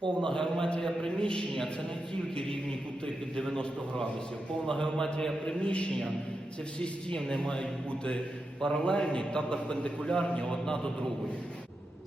Повна геометрія приміщення це не тільки рівні кути під 90 градусів. Повна геометрія приміщення це всі стіни мають бути паралельні та перпендикулярні одна до другої.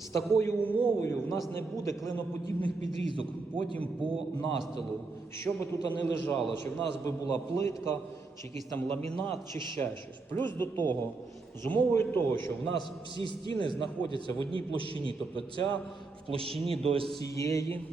З такою умовою в нас не буде клиноподібних підрізок потім по настилу. Що би тут не лежало, чи в нас би була плитка, чи якийсь там ламінат, чи ще щось. Плюс до того, з умовою того, що в нас всі стіни знаходяться в одній площині, тобто ця в площині до ось цієї,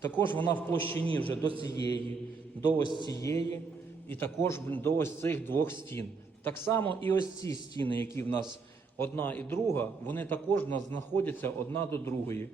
також вона в площині вже до цієї, до ось цієї, і також до ось цих двох стін. Так само і ось ці стіни, які в нас одна і друга, вони також знаходяться одна до другої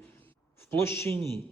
в площині.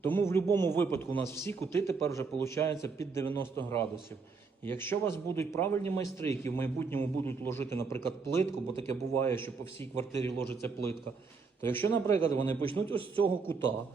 Тому в будь-якому випадку у нас всі кути тепер вже получаються під 90 градусів. Якщо у вас будуть правильні майстри, які в майбутньому будуть ложити, наприклад, плитку, бо таке буває, що по всій квартирі ложиться плитка, то якщо, наприклад, вони почнуть ось з цього кута,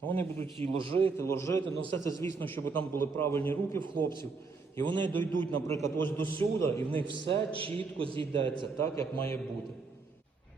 то вони будуть її ложити, ложити. Ну, все це, звісно, щоб там були правильні руки в хлопців. І вони дійдуть, наприклад, ось до сюди, і в них все чітко зійдеться, так як має бути.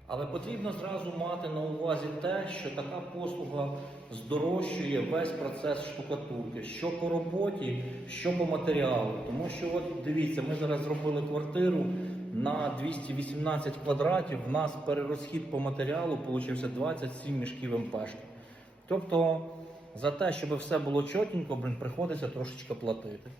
Але потрібно зразу мати на увазі те, що така послуга здорожчує весь процес штукатурки, що по роботі, що по матеріалу. Тому що, от дивіться, ми зараз зробили квартиру на 218 квадратів. В нас перерозхід по матеріалу получився 27 мішків МПшки. Тобто за те, щоб все було чотенько, приходиться трошечки платити.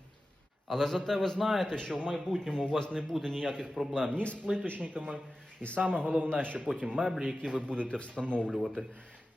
Але зате ви знаєте, що в майбутньому у вас не буде ніяких проблем ні з плиточниками, і саме головне, що потім меблі, які ви будете встановлювати,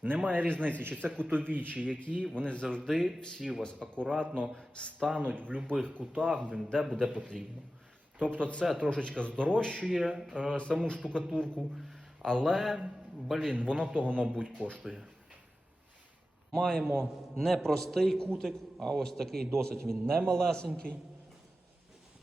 немає різниці, чи це кутові, чи які, вони завжди всі у вас акуратно стануть в будь-яких кутах, де буде потрібно. Тобто це трошечки здорожчує е, саму штукатурку, але, блін, воно того, мабуть, коштує. Маємо не простий кутик, а ось такий досить він не малесенький.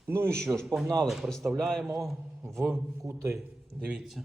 Ну і що ж, погнали, представляємо в кути. Дивіться.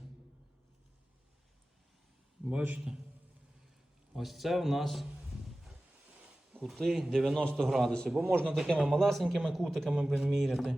Бачите? Ось це в нас кути 90 градусів. Бо можна такими малесенькими кутиками міряти.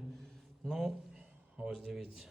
Ну, ось дивіться.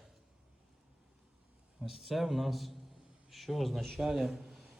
Ось це в нас, що означає,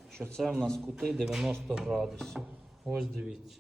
що це в нас кути 90 градусів. Ось дивіться.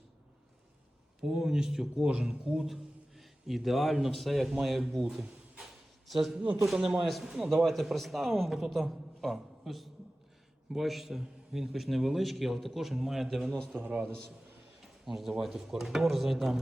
Повністю кожен кут. Ідеально все як має бути. Це, ну, тут немає. Ну, давайте представимо, бо тут. А, ось, бачите, він хоч невеличкий, але також він має 90 градусів. Ось давайте в коридор зайдемо.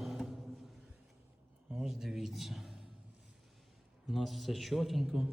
Ось дивіться. У нас все чотенько,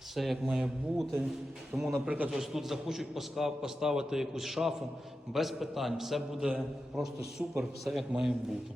все як має бути. Тому, наприклад, ось тут захочуть поставити якусь шафу без питань. Все буде просто супер, все як має бути.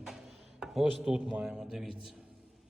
Ось тут маємо, дивіться.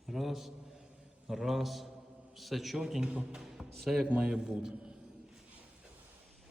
Раз, раз, все чотенько, все як має бути.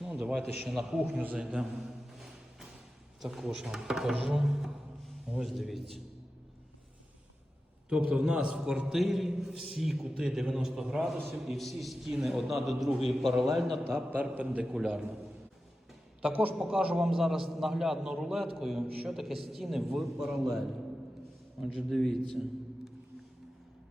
Ну, давайте ще на кухню зайдемо. Також вам покажу. Ось дивіться. Тобто в нас в квартирі всі кути 90 градусів і всі стіни одна до другої паралельно та перпендикулярно. Також покажу вам зараз наглядно рулеткою, що таке стіни в паралелі. Отже, дивіться.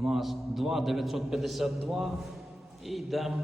У нас 2,952 і йдемо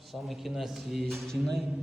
в саме кінець цієї стіни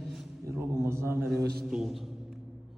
і робимо заміри ось тут.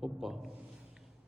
Опа.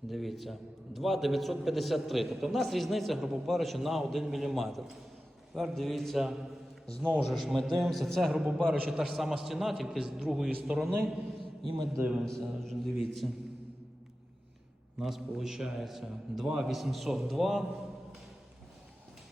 Дивіться. 2,953. Тобто в нас різниця, грубо кажучи, на 1 мм. Тепер дивіться, знову ж ми дивимося. Це, грубо кажучи, та ж сама стіна, тільки з другої сторони. І ми дивимося. Дивіться. У нас виходить 2,802.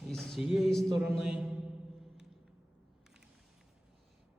І з цієї сторони.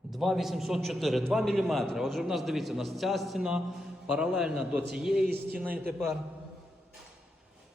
2,804, 2 мм. Отже, в нас дивіться, у нас ця стіна паралельна до цієї стіни тепер.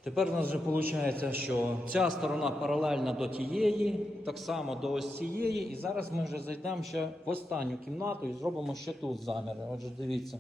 Тепер у нас вже виходить, що ця сторона паралельна до тієї, так само до ось цієї. І зараз ми вже зайдемо ще в останню кімнату і зробимо ще тут заміри. Отже, дивіться.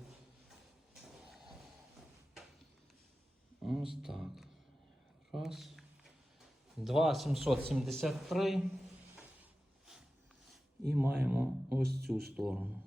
Ось так. Раз. 2,773. І маємо ось цю сторону.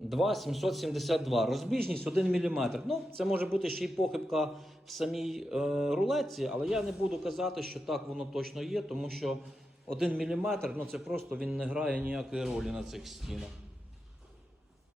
2,772. Розбіжність 1 мм. Ну, це може бути ще й похибка в самій е, рулетці, але я не буду казати, що так воно точно є, тому що 1 мм ну, це просто він не грає ніякої ролі на цих стінах.